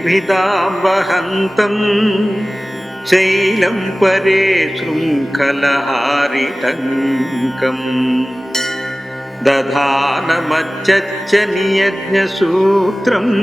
वैरिभिदां वहन्तम् शैलं परे शृङ्खलहारिटङ्कम् दधानमच्च नियज्ञसूत्रम्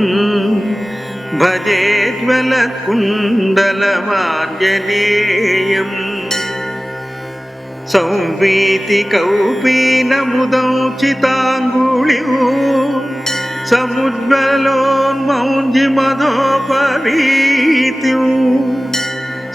भजे ज्वलकुण्डलमार्जनेयम् संवीतिकौपीनमुदौचिताङ्गुळिः समुज्ज्वलोन्मौञ्जिमधोपवीतिं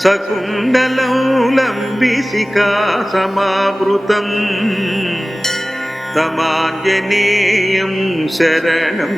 सकुण्डलौ लम्बिसिका समावृतम् तमाञ्जनेयं शरणं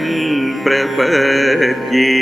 प्रपद्ये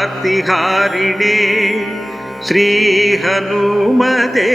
आपन्नाखिललोकार्तिहारिणे श्रीहनुमते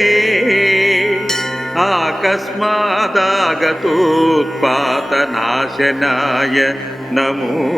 आकस्मादागतोत्पातनाशनाय नमो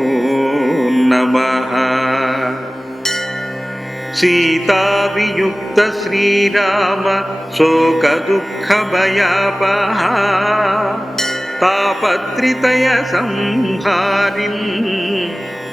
नमः। सीतावियुक्त श्रीराम शोकदुःखभयापः तापत्रितय संहारिन्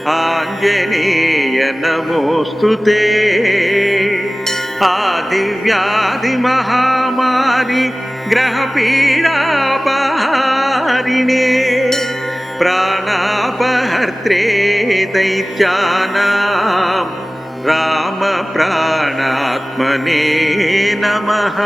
आञ्जनेय नमोऽस्तु ते। आदिव्याधिमहामारि ग्रहपीडापहारिणे प्राणापहर्त्रे दैत्यानां रामप्राणात्मने नमः।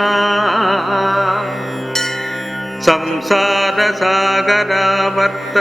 संसारसागरावर्त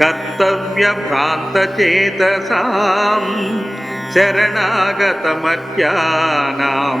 कर्तव्यभ्रान्तचेतसां शरणागतमर्त्यानां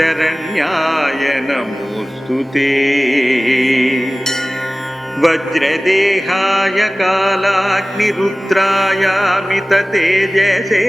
शरण्याय नमोऽस्तु ते वज्रदेहाय कालाग्निरुद्रायामिततेजसे।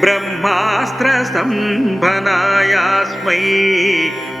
ब्रह्मास्त्रस्तम्भनायास्मै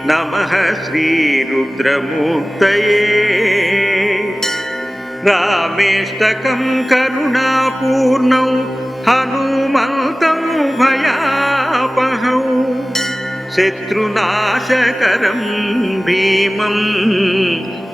नमः श्रीरुद्रमूर्तये। रामेष्टकं करुणापूर्णौ हनुमन्तं भयापहौ शत्रुनाशकरं भीमं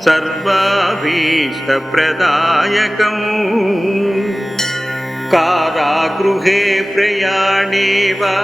सर्वाभीष्टप्रदायकम् कारागृहे प्रयाणे वा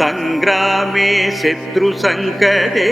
सङ्ग्रामे शत्रुसङ्कटे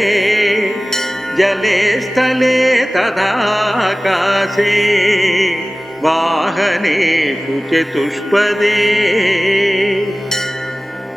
जले स्थले तदाकाशे वाहनेषु चतुष्पदे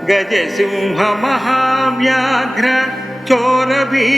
गजसिंहमहाव्याघ्र चोरभीषणकानने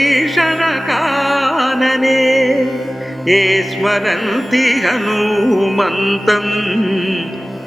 ये स्मरन्ति हनूमन्तम्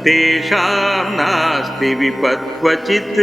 तेषां नास्ति विपत्क्वचित्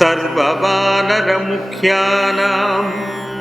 सर्ववानरमुख्यानां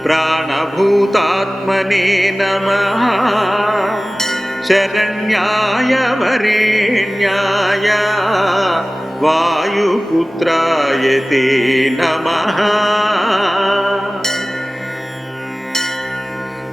प्राणभूतात्मने नमः। शरण्याय वरेण्याय वायुपुत्राय ते नमः।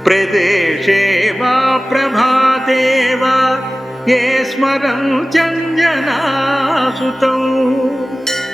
प्रदेशे वा प्रभाते वा ये स्मरं चञ्जनासुतौ।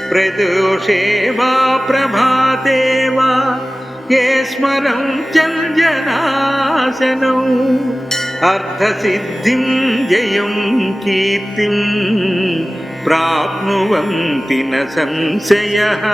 प्रदोषे वा प्रभाते वा ये स्मरं चञ्जनाशनौ अर्धसिद्धिं जयं कीर्तिं प्राप्नुवन्ति न संशयः।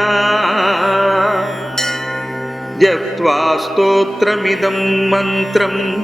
जप्त्वा स्तोत्रमिदं मन्त्रं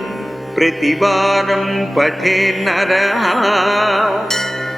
प्रतिवारं पठेन्नरः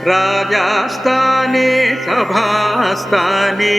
राजास्थाने सभास्थाने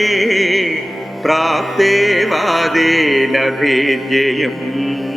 प्राप्ते वादे लभे जयम्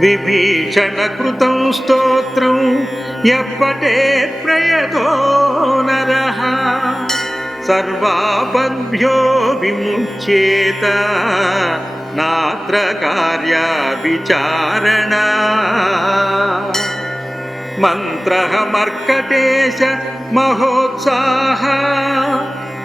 विभीषणकृतं स्तोत्रं यः पठेत् प्रयतो नरः। सर्वापद्भ्यो विमुच्येत नात्र कार्या विचारणा मन्त्रः मर्कटेश महोत्साह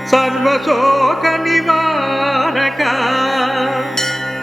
सर्वशोकनिवारका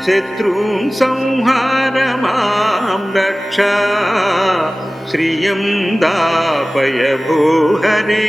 शत्रून् संहार मां रक्ष। श्रियं दापय भूहरे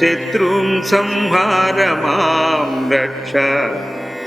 शत्रून् संहार मां रक्ष।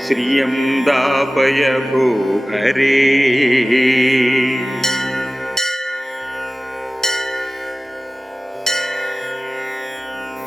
श्रियं दापय भूहरे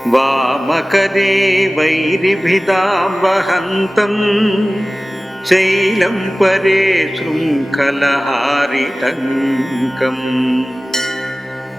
वामकरे वैरिभिदां वहन्तम् शैलं परे शृङ्खलहारिटङ्कम्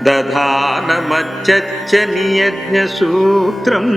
दधानमच्च नियज्ञसूत्रम्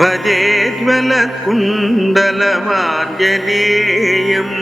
भजे ज्वलकुण्डलमार्जनेयम्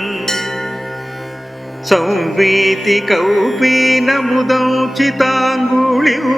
संवीतिकौपीनमुदौ चिताङ्गुळिः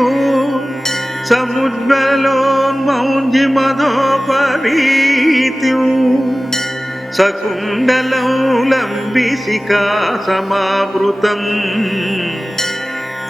సకుండలం లంబిసికా సమావృతం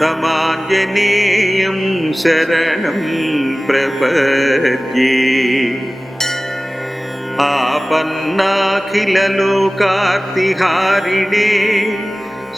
తమాంజనేయం శరణం ప్రపద్యే. ఆపన్నాఖిలలోకార్తిహారిణే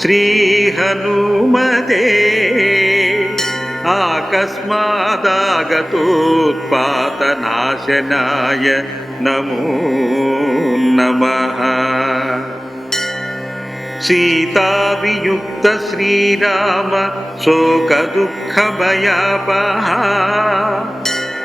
శ్రీహనుమదే. आकस्मादागतोत्पातनाशनाय नमो नमः। सीतावियुक्त श्रीराम शोकदुःखभयापः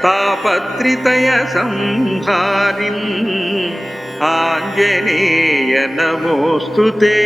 तापत्रितय संहारिन् आञ्जनेय नमोऽस्तु ते।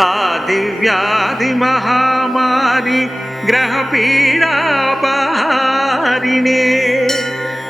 आदिव्याधिमहामारि ग्रहपीडापहारिणे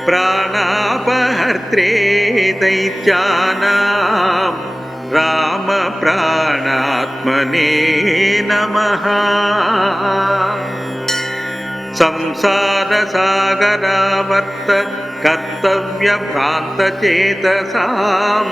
प्राणापहर्त्रे दैत्यानां रामप्राणात्मने नमः। संसारसागरावर्त कर्तव्यभ्रान्तचेतसां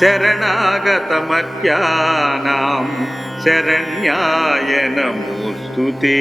शरणागतमर्त्यानां शरण्याय नमोऽस्तु ते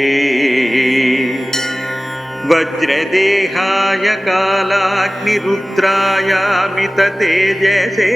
वज्रदेहाय कालाग्निरुद्रायामिततेजसे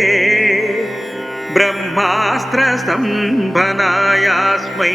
ब्रह्मास्त्रसम्भनायास्मै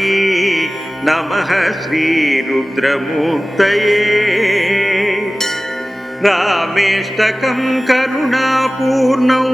नमः श्रीरुद्रमूर्तये। रामेष्टकं करुणापूर्णौ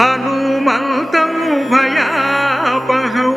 हनुमन्तं भयापहौ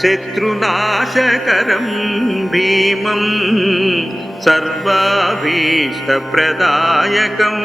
शत्रुनाशकरं भीमं सर्वाभीष्टप्रदायकम्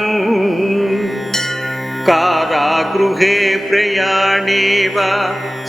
कारागृहे प्रयाणे वा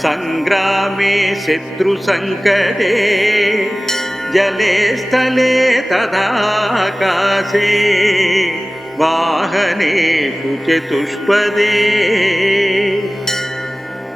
सङ्ग्रामे शत्रुसङ्कटे जले स्थले तदाकाशे वाहनेषु चतुष्पदे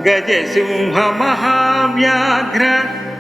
गजसिंहमहाव्याघ्र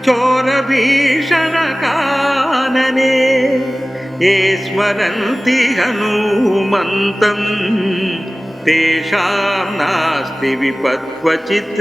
चोरभीषणकानने। ये स्मरन्ति हनूमन्तम् तेषां नास्ति विपत्क्वचित्।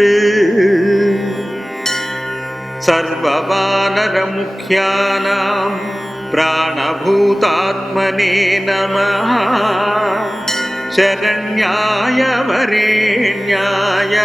सर्ववानरमुख्यानां प्राणभूतात्मने नमः। शरण्याय वरेण्याय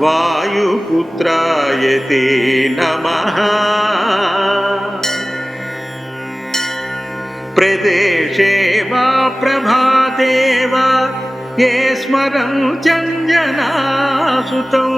वायुपुत्राय ते नमः। प्रदेशे वा प्रभाते वा ये स्मरं चञ्जनासुतौ।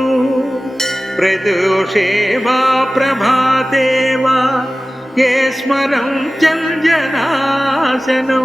प्रदोषे वा प्रभाते वा ये स्मरं चञ्जनाशनौ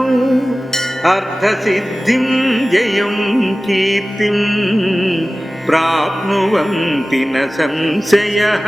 अर्धसिद्धिं जयं कीर्तिं प्राप्नुवन्ति न संशयः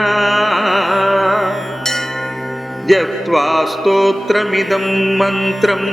जप्त्वा स्तोत्रमिदं मन्त्रं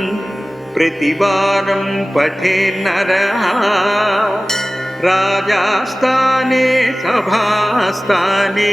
प्रतिवारं पठेन्नरः राजास्थाने सभास्थाने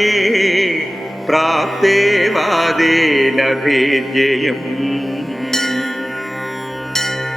प्राप्ते वादे लभे जयम्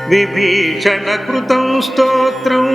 विभीषणकृतं स्तोत्रं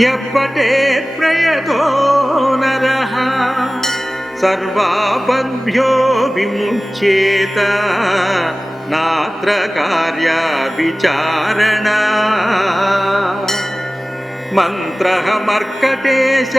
यः पठेत् प्रयतो नरः। सर्वापद्भ्यो विमुच्येत नात्र कार्या विचारणा मन्त्रः मर्कटेश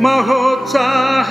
महोत्साह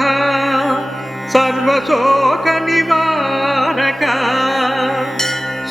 सर्वशोकनिवारका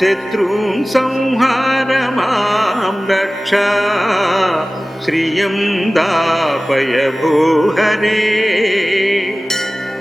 शत्रून् संहार मां रक्षा श्रियं दापय भूहरे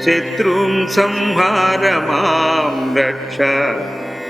शत्रुं संहार मां रक्ष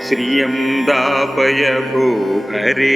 श्रियं दापय भूहरे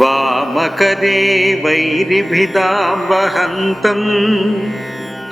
वामकरे वैरिभिदां वहन्तम्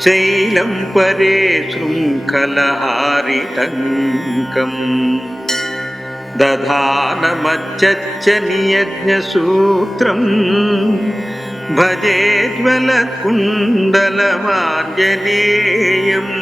शैलं परे शृङ्खलहारिटङ्कम् दधानमच्च नियज्ञसूत्रम् भजे ज्वलकुण्डलमार्जनेयम्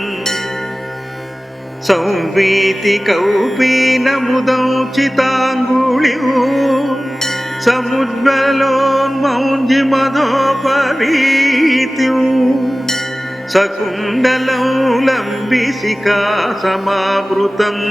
संवीतिकौपीनमुदौ चिताङ्गुळिः समुज्ज्वलोन्मौञ्जिमधोपवीतिं सकुण्डलं लम्बिसिका समावृतम्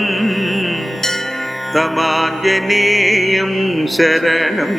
तमाञ्जनेयं शरणं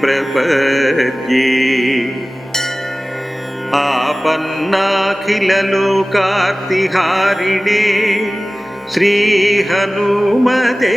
प्रपद्ये आपन्नाखिललोकार्तिहारिणे श्रीहनुमते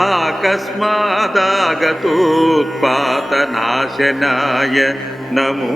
आकस्मादागतोत्पातनाशनाय नमो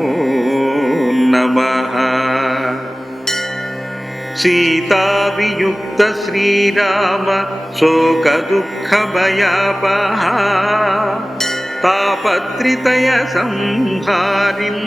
नमः। सीतावियुक्त श्रीराम शोकदुःखभयापः तापत्रितय संहारिन्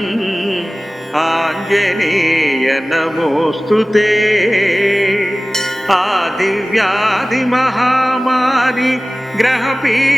आञ्जनेय नमोऽस्तु ते आदिव्याधिमहामारि ग्रहपीडापहारिणे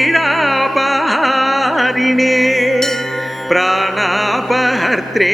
प्राणापहर्त्रे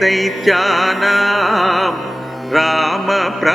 दैत्यानां रामप्राणात्मने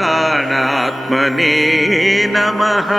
नमः।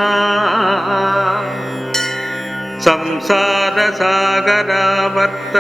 संसारसागरावर्त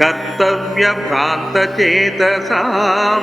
कर्तव्यभ्रान्तचेतसां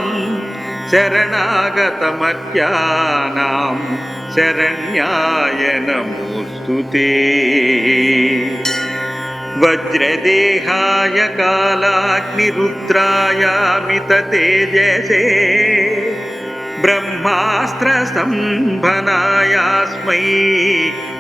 शरणागतमर्त्यानां शरण्याय नमोऽस्तु ते। वज्रदेहाय कालाग्निरुद्रायामिततेजसे। ब्रह्मास्त्रसम्भनायास्मै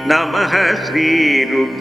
नमः श्रीरुद्रमूर्तये।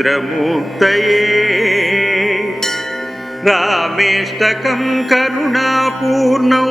रामेष्टकं करुणापूर्णौ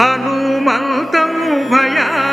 हनुमन्तं भयापहौ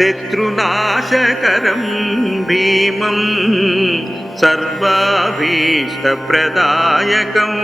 शत्रुनाशकरं भीमं सर्वाभीष्टप्रदायकम्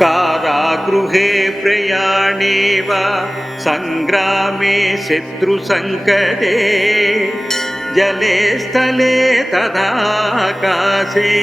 कारागृहे प्रयाणे वा सङ्ग्रामे शत्रुसङ्कटे जले स्थले तदाकाशे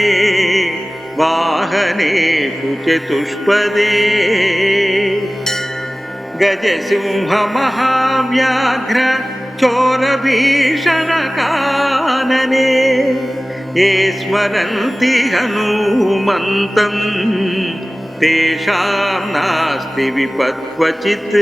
वाहनेषु चतुष्पदे गजसिंहमहाव्याघ्र चोरभीषणकानने ये स्मरन्ति हनूमन्तम् तेषां नास्ति विपत्क्वचित्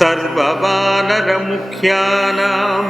सर्ववानरमुख्यानां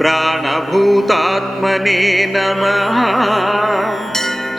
प्राणभूतात्मने नमः।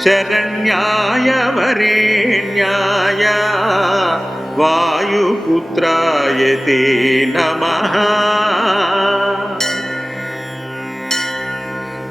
शरण्याय वरेण्याय वायुपुत्राय ते नमः।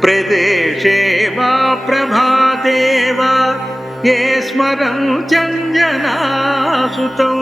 प्रदेशे वा प्रभाते वा ये स्मरं चञ्जनासुतौ।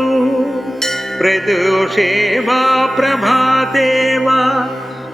प्रदोषे वा प्रभाते वा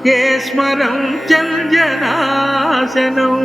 ये स्मरं चञ्जनाशनौ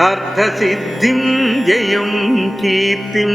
अर्धसिद्धिं जयं कीर्तिं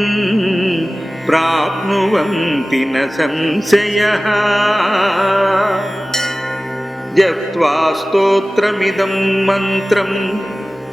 प्राप्नुवन्ति न संशयः। जप्त्वा स्तोत्रमिदं मन्त्रं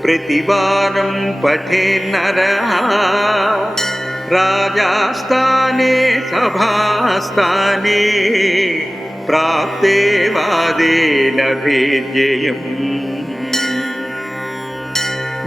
प्रतिवारं पठेन्नरः राजास्थाने सभास्थाने प्राप्ते वादे लभे जयम्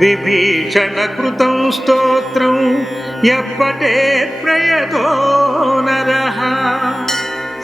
विभीषणकृतं स्तोत्रं यः पठेत् प्रयतो नरः।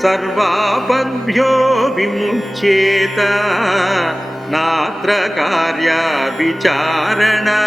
सर्वापद्भ्यो विमुच्येत नात्र कार्या विचारणा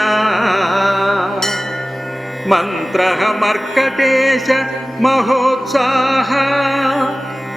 मन्त्रः मर्कटेश महोत्साह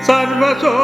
सर्वशोकनिवारक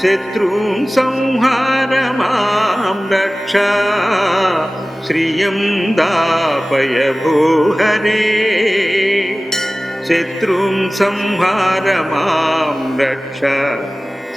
शत्रून् संहार मां रक्ष। श्रियं दापय भूहरे शत्रून् संहार मां रक्ष।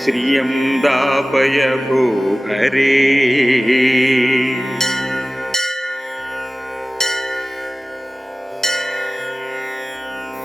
श्रियं दापय भूहरे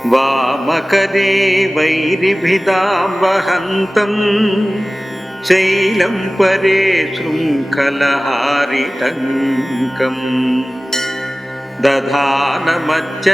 वामकरे वैरिभिदां वहन्तम् शैलं परे शृङ्खलहारिटङ्कम् दधानमच्च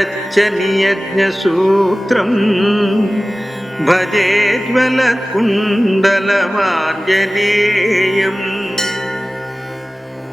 नियज्ञसूत्रम् भजे ज्वलकुण्डलमार्जनेयम्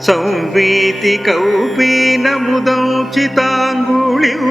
संवीतिकौपीनमुदौ चिताङ्गुळिः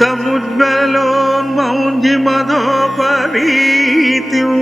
समुज्ज्वलोन्मौञ्जिमधोपवीतिं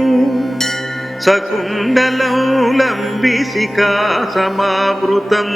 सकुण्डलं लम्बिसिका समावृतम्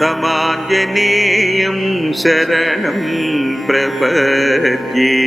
तमाञ्जनेयं शरणं प्रपद्ये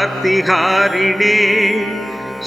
आपन्नाखिललोकार्तिहारिणे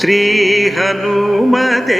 श्रीहनुमते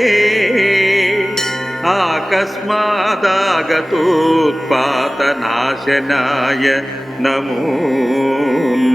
आकस्मादागतोत्पातनाशनाय नमो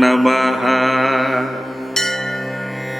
नमः।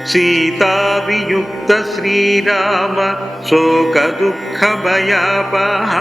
सीतावियुक्त श्रीराम शोकदुःखभयापः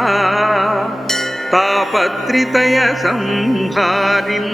तापत्रितय संहारिन्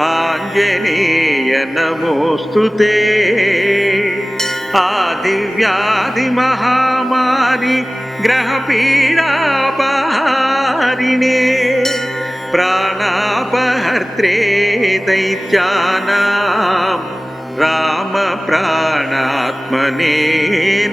आञ्जनेय नमोऽस्तु ते आदिव्याधिमहामारि ग्रहपीडापहारिणे प्राणापहर्त्रे दैत्यानां रामप्राणात्मने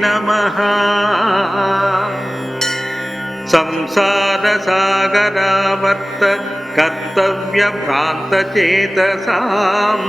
नमः। संसारसागरावर्त कर्तव्यभ्रान्तचेतसां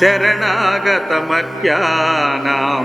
शरणागतमर्त्यानां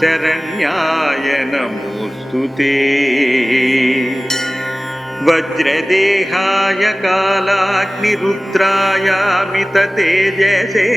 शरण्याय नमोऽस्तु ते वज्रदेहाय कालाग्निरुद्रायामिततेजसे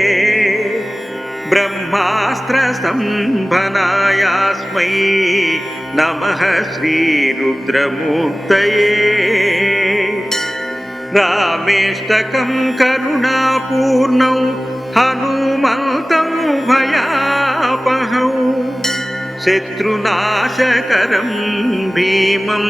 ब्रह्मास्त्रसम्भनायास्मै नमः श्रीरुद्रमूर्तये रामेष्टकं करुणापूर्णौ हनुमन्तं भयापहौ शत्रुनाशकरं भीमं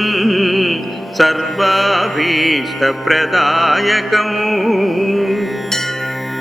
सर्वाभीष्टप्रदायकम्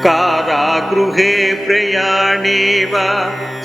कारागृहे प्रयाणे वा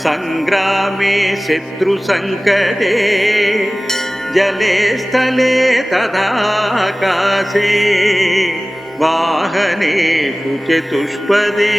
सङ्ग्रामे शत्रुसङ्कटे जले स्थले तदाकाशे वाहनेषु चतुष्पदे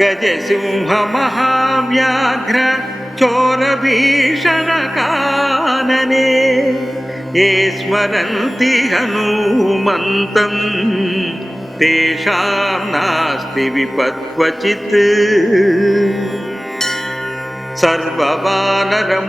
गजसिंहमहाव्याघ्र चोरभीषणकानने ये स्मरन्ति हनूमन्तम् तेषां नास्ति विपत्क्वचित् सर्ववानरमुख्यानां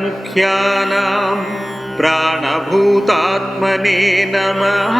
प्राणभूतात्मने नमः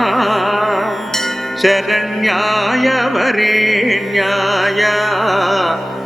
शरण्याय वरेण्याय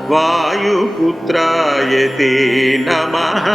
वायुपुत्राय ते नमः।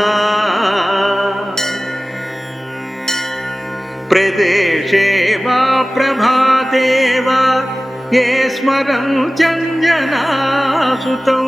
प्रदेशे वा प्रभाते वा ये स्मरं चञ्जनासुतौ।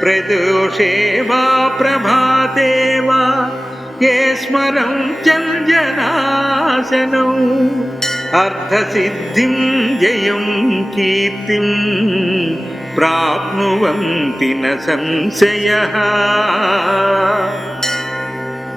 प्रदोषे वा प्रभाते वा ये स्मरं चञ्जनाशनौ अर्धसिद्धिं जयं कीर्तिं प्राप्नुवन्ति न संशयः।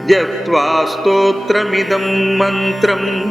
जप्त्वा स्तोत्रमिदं मन्त्रं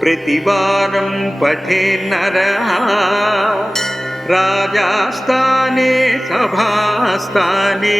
प्रतिवारं पठेन्नरः राजास्थाने सभास्थाने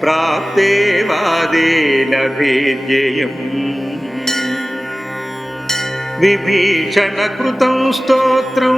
प्राप्ते वादे लभे जयम् विभीषणकृतं स्तोत्रं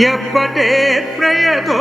यः पठेत् प्रयतो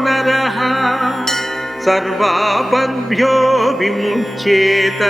नरः। सर्वापद्भ्यो विमुच्येत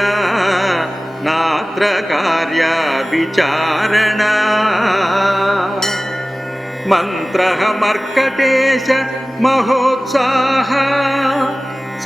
नात्र कार्या विचारणा मन्त्रः मर्कटेश महोत्साह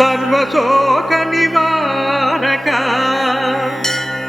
सर्वशोकनिवारका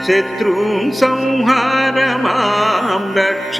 शत्रून् संहार मां रक्ष।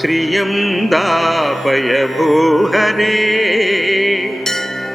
श्रियं दापय भूहरे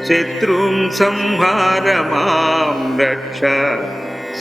शत्रून् संहार मां रक्ष।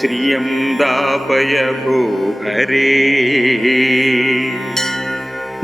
श्रियं दापय भूहरे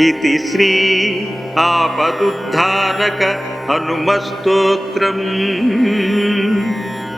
इति श्री आपदुद्धारक हनुमस्तोत्रम्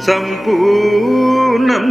సంపూర్ణం.